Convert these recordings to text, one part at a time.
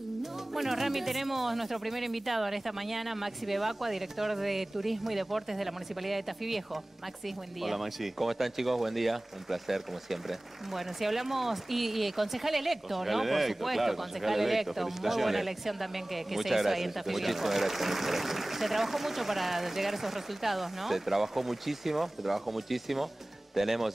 Bueno, Rami, tenemos nuestro primer invitado en esta mañana, Maxi Bebacua, director de Turismo y Deportes de la Municipalidad de Tafí Viejo. Maxi, buen día. Hola Maxi. ¿Cómo están chicos? Buen día, un placer como siempre. Bueno, si hablamos, y, y concejal electo, Concejal ¿no? electo, Por supuesto, claro, concejal, concejal electo, electo. Muy buena elección también que, que se hizo gracias, ahí en Tafí Viejo. muchas gracias. Se trabajó mucho para llegar a esos resultados, ¿no? Se trabajó muchísimo, se trabajó muchísimo. Tenemos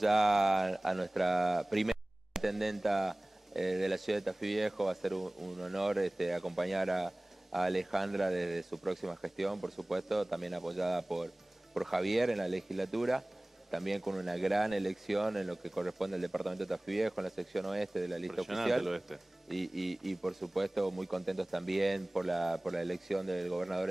ya a nuestra primera intendenta eh, de la ciudad de Tafí Viejo, va a ser un, un honor este, acompañar a, a Alejandra desde su próxima gestión, por supuesto, también apoyada por, por Javier en la legislatura, también con una gran elección en lo que corresponde al departamento de Tafí Viejo, en la sección oeste de la lista oficial. oeste. Y, y- y, por supuesto muy contentos también por la, por la elección del gobernador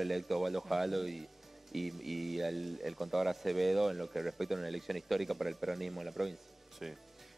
electo Waldo Jalo y, y- y el, el contador Acevedo en lo que respecta a una elección histórica para el peronismo en la provincia. Sí.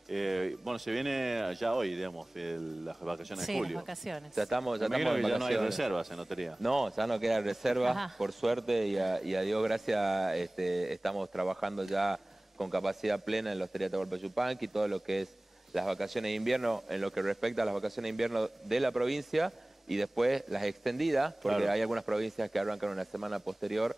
Eh, bueno, se viene ya hoy, digamos, el- las vacaciones Sí, de las julio. vacaciones. Ya estamos, ya estamos en ya no hay reservas en lotería. No, ya no queda reserva, Ajá. por suerte, y a, y a Dios gracias este, estamos trabajando ya con capacidad plena en la Hostería Atahualpa Yupanqui, todo lo que es las vacaciones de invierno, en lo que respecta a las vacaciones de invierno de la provincia, y después las extendidas, porque Claro. hay algunas provincias que arrancan una semana posterior,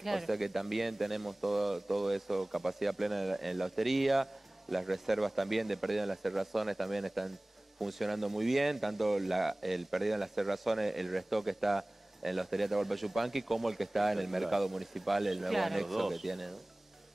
Claro. o sea que también tenemos todo, todo eso, capacidad plena en la, en la hostería, las reservas también de pérdida en las cerrazones también están funcionando muy bien, tanto la- el pérdida en las cerrazones, el resto que está en la hostería Atahualpa Yupanqui, como el que está en el mercado municipal, el nuevo Claro. Anexo que tiene.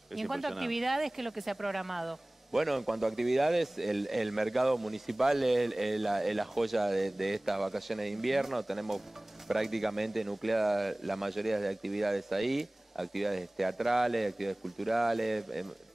y en cuanto a actividades, ¿qué es lo que se ha programado? Bueno, en cuanto a actividades, el, el mercado municipal es, es la, es la joya de, de estas vacaciones de invierno. Tenemos prácticamente nucleada la mayoría de actividades ahí, actividades teatrales, actividades culturales.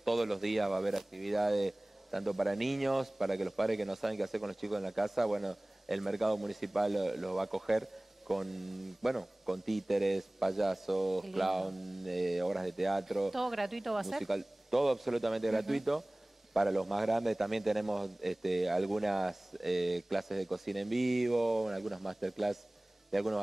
Todos los días va a haber actividades tanto para niños, para que los padres que no saben qué hacer con los chicos en la casa, bueno, el mercado municipal lo, lo va a coger con, bueno, con títeres, payasos, clown, eh, obras de teatro ¿Todo gratuito va a ser? todo absolutamente gratuito. Para los más grandes también tenemos este, algunas eh, clases de cocina en vivo, algunas masterclass de algunos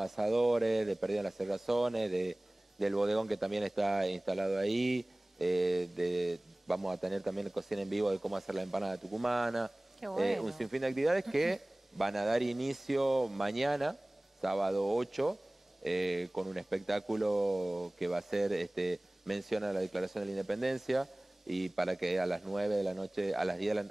asadores, de pérdida en las cerrazones, de, del bodegón que también está instalado ahí, eh, de, vamos a tener también cocina en vivo de cómo hacer la empanada tucumana, eh, bueno. un sinfín de actividades que van a dar inicio mañana, sábado 8, eh, con un espectáculo que va a ser, este, menciona la Declaración de la Independencia, y para que a las 9 de la noche, a las 10 de la,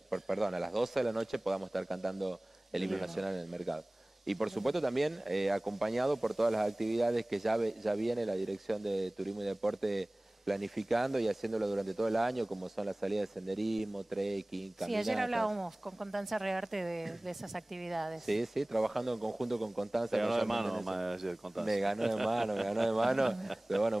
per- perdón, a las 12 de la noche podamos estar cantando el himno nacional en el mercado. Y por supuesto también eh, acompañado por todas las actividades que ya, ve- ya viene la Dirección de Turismo y Deporte planificando y haciéndolo durante todo el año, como son las salidas de senderismo, trekking, Sí, ayer caminatas. hablábamos con Constanza Rearte de, de esas actividades. Sí, sí, trabajando en conjunto con Constanza. Se ganó de mano más ayer. Me ganó de mano, me ganó de mano. Pero bueno,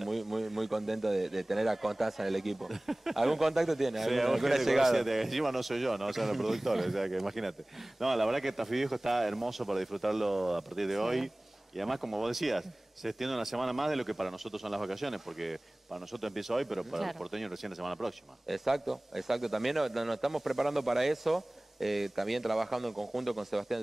muy, muy, muy contento de, de tener a Constanza en el equipo. ¿Algún contacto tiene? Sí, ¿Alguna, llegada? Encima no soy yo, no son los productores, o sea que imagínate. No, la verdad que Tafí Viejo está hermoso para disfrutarlo a partir de hoy. Y además, como vos decías, se extiende una semana más de lo que para nosotros son las vacaciones, porque para nosotros empieza hoy, pero para Claro. los porteños recién la semana próxima. Exacto, exacto. También nos, nos estamos preparando para eso. eh, también trabajando en conjunto con Sebastián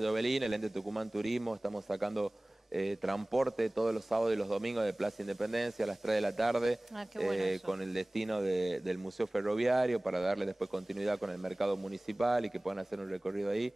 Llobelín, el ente Tucumán Turismo. Estamos sacando eh, transporte todos los sábados y los domingos de Plaza Independencia a las 3 de la tarde. Ah, qué bueno eh, con el destino de- del Museo Ferroviario para darle después continuidad con el mercado municipal y que puedan hacer un recorrido ahí.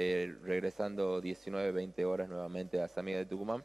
Eh, regresando 19, 20 horas nuevamente a San Miguel de Tucumán.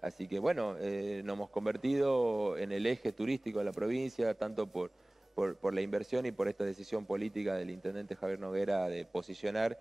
Así que bueno, eh, nos hemos convertido en el eje turístico de la provincia, tanto por, por, por la inversión y por esta decisión política del intendente Javier Noguera de posicionar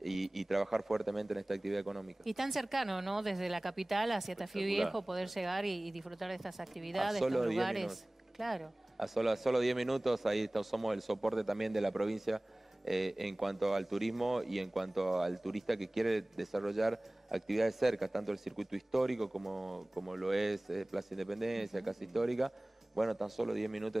y, y trabajar fuertemente en esta actividad económica. Y tan cercano, ¿no? Desde la capital hacia Tafí. Viejo, poder llegar y, y disfrutar de estas actividades, solo estos 10 lugares. Claro. A solo, a solo 10 minutos, ahí somos el soporte también de la provincia eh, en cuanto al turismo y en cuanto al turista que quiere desarrollar actividades cerca, tanto el circuito histórico como, como lo es eh, Plaza Independencia, Casa Histórica. Bueno, tan solo 10 minutos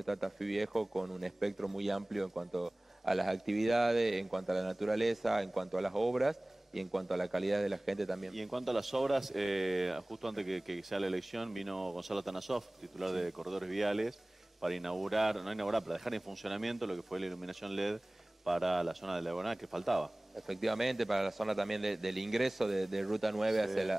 está Tafí Viejo con un espectro muy amplio en cuanto a las actividades, en cuanto a la naturaleza, en cuanto a las obras y en cuanto a la calidad de la gente también. Y en cuanto a las obras, eh, justo antes que, que sea la elección, vino Gonzalo Tanasov, titular de Corredores Viales, para inaugurar, no inaugurar, para dejar en funcionamiento lo que fue la iluminación LED para la zona de la Diagonal que faltaba. Efectivamente, para la zona también de- del ingreso de, de Ruta 9 Sí. hacia, la,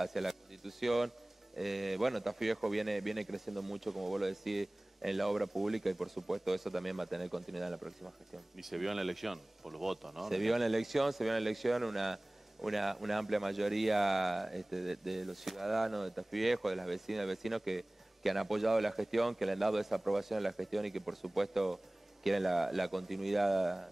hacia la Constitución. Eh, bueno, Tafí Viejo viene, viene creciendo mucho, como vos lo decís, en la obra pública y por supuesto eso también va a tener continuidad en la próxima gestión. Y se vio en la elección, por los votos, ¿no? Se vio en la elección, se vio en la elección una, una, una amplia mayoría este, de, de los ciudadanos de Tafí Viejo, de las vecinas y vecinos que, que han apoyado la gestión, que le han dado esa aprobación a la gestión y que por supuesto quieren la, la continuidad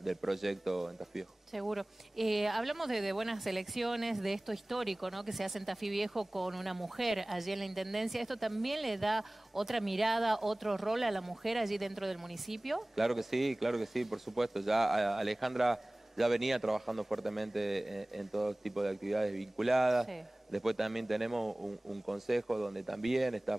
del proyecto en Tafí Viejo. Seguro. Eh, hablamos de, de buenas elecciones, de esto histórico, ¿no? Que se hace en Tafí Viejo con una mujer allí en la Intendencia. ¿Esto también le da otra mirada, otro rol a la mujer allí dentro del municipio? Claro que sí, claro que sí, por supuesto. Ya Alejandra ya venía trabajando fuertemente en, en todo tipo de actividades vinculadas. Sí. Después también tenemos un, un consejo donde también está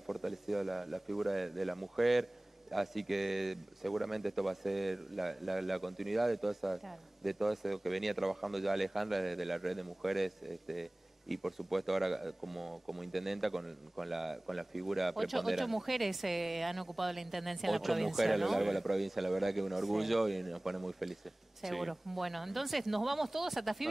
fortalecida la, la figura de, de la mujer. Así que seguramente esto va a ser la, la- la continuidad de toda esa, Claro. de todo eso que venía trabajando ya Alejandra desde la red de mujeres este, y por supuesto ahora eh, como, como intendenta con, con la, con la figura Ocho, ocho mujeres eh, han ocupado la Intendencia en la Ocho provincia, mujeres a lo largo de la provincia, la verdad que es un orgullo y nos pone muy felices. Seguro. Bueno, entonces nos vamos todos a Tafí A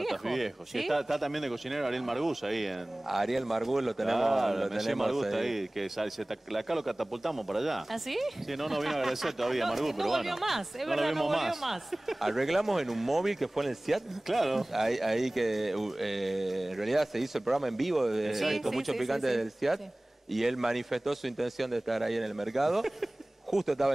Viejo. Tafí Viejo. Sí, ¿sí? Está, está también de cocinero Ariel Marguz ahí en... A Ariel Margul lo tenemos, Claro, lo tenemos Marguz está ahí. ahí, que sale- se acá lo catapultamos para allá. ¿Ah, sí? Sí, no nos vino a agradecer todavía No, no pero volvió bueno. más, es no lo verdad, no volvió más. Arreglamos en un móvil que fue en el CIAT. Claro. Ahí, ahí que uh, eh, en realidad se hizo el programa en vivo de, Sí, con sí, muchos sí, picantes sí, sí. del CIAT Sí. y él manifestó su intención de estar ahí en el mercado. Justo estaba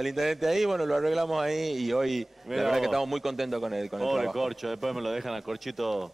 el intendente ahí, bueno, lo arreglamos ahí y hoy Mirá la verdad que estamos muy contentos con él, con el Pobre trabajo. Corcho, después me lo dejan a Corchito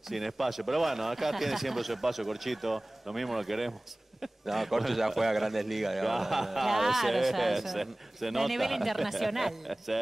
sin espacio. Pero bueno, acá tiene siempre su espacio Corchito, lo mismo lo queremos. No, Corcho ya juega a grandes ligas. digamos. Claro, sí, ya, ya. se, se A nivel internacional. sí.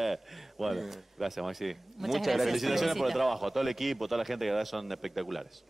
Bueno, gracias Maxi. Muchas Muchas gracias. Felicitaciones por el trabajo, a todo el equipo, toda la gente que verdad son espectaculares.